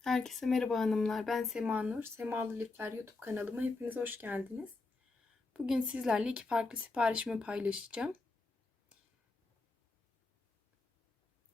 Herkese merhaba hanımlar. Ben Sema Nur. Semalı Lifler YouTube kanalıma hepiniz hoş geldiniz. Bugün sizlerle iki farklı siparişimi paylaşacağım.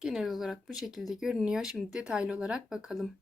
Genel olarak bu şekilde görünüyor. Şimdi detaylı olarak bakalım.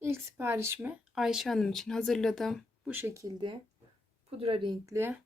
İlk siparişimi Ayşe Hanım için hazırladım. Bu şekilde pudra renkli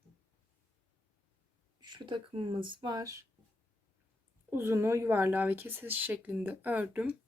şu takımımız var. Uzunu yuvarlağı ve kesesi şeklinde ördüm.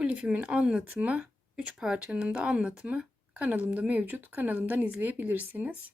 Bu lifimin anlatımı, 3 parçanın da anlatımı kanalımda mevcut. Kanalımdan izleyebilirsiniz.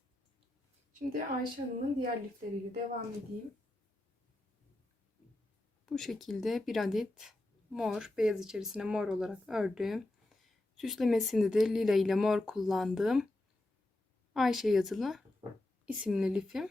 Şimdi Ayşe Hanım'ın diğer lifleriyle devam edeyim. Bu şekilde bir adet mor, beyaz içerisine mor olarak ördüğüm, süslemesinde de lila ile mor kullandığım Ayşe yazılı isimli lifim.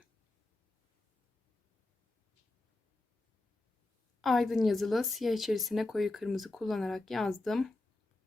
Aydın yazılı siyah içerisine koyu kırmızı kullanarak yazdım.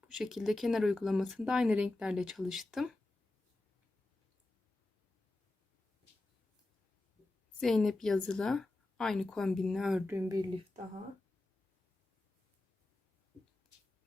Bu şekilde kenar uygulamasında aynı renklerle çalıştım. Zeynep yazılı aynı kombinle ördüğüm bir lif daha.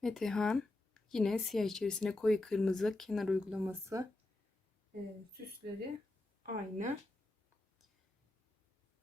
Metehan yine siyah içerisine koyu kırmızı kenar uygulaması e, süsleri aynı.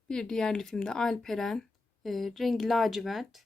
Bir diğer lifimde Alperen e, rengi lacivert.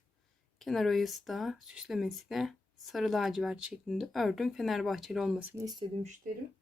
Kenar oyası da süslemesi de sarı lacivert şeklinde ördüm. Fenerbahçeli olmasını istedim müşterim.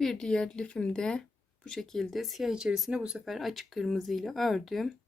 Bir diğer lifimde bu şekilde siyah içerisine bu sefer açık kırmızı ile ördüm.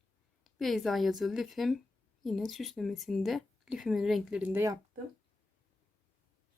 Beyza yazılı lifim yine süslemesinde lifimin renklerinde yaptım.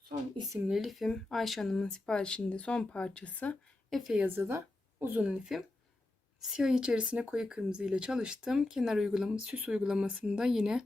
Son isimli lifim Ayşe Hanım'ın siparişinde son parçası Efe yazılı uzun lifim. Siyah içerisine koyu kırmızı ile çalıştım. Kenar uygulaması, süs uygulamasında yine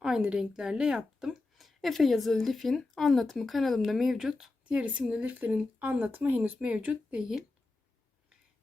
aynı renklerle yaptım. Efe yazılı lifin anlatımı kanalımda mevcut. Diğer isimli liflerin anlatımı henüz mevcut değil.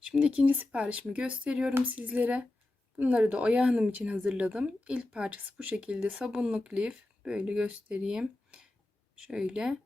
Şimdi ikinci siparişimi gösteriyorum sizlere. Bunları da Oya Hanım için hazırladım. İlk parçası bu şekilde sabunluk lif. Böyle göstereyim. Şöyle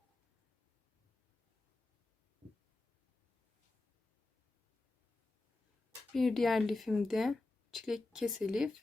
Bir diğer lifimde çilek kese lif.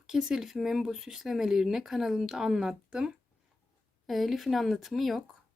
Bu kese lifimin bu süslemelerini kanalımda anlattım. E, lifin anlatımı yok.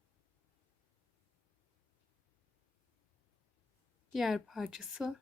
Diğer parçası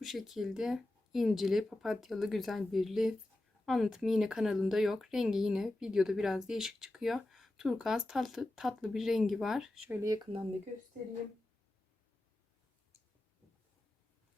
bu şekilde incili papatyalı güzel bir lif. Anlatımı yine kanalımda yok. Rengi yine videoda biraz değişik çıkıyor. Turkuaz tatlı, tatlı bir rengi var. Şöyle yakından da göstereyim.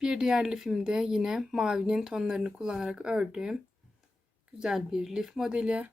Bir diğer lifimde yine mavinin tonlarını kullanarak ördüğüm güzel bir lif modeli.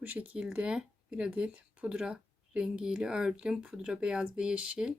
Bu şekilde bir adet pudra rengiyle ördüm. Pudra beyaz ve yeşil.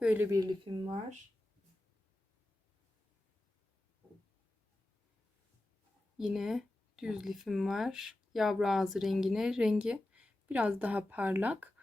Böyle bir lifim var. Yine düz lifim var. Yavru ağzı rengine. Rengi biraz daha parlak.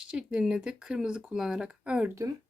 Çiçeklerini de kırmızı kullanarak ördüm.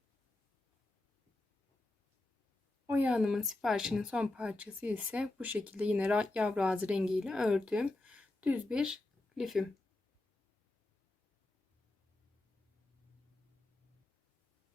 Oya Hanım'ın siparişinin son parçası ise bu şekilde yine yavru ağzı rengiyle ördüm. Düz bir lifim.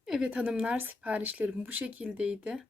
Evet hanımlar siparişlerim bu şekildeydi.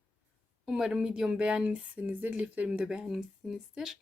Umarım videomu beğenmişsinizdir. Liflerimi de beğenmişsinizdir.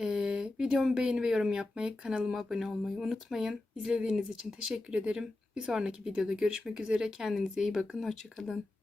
Ee, videomu beğeni ve yorum yapmayı, kanalıma abone olmayı unutmayın. İzlediğiniz için teşekkür ederim. Bir sonraki videoda görüşmek üzere. Kendinize iyi bakın. Hoşçakalın.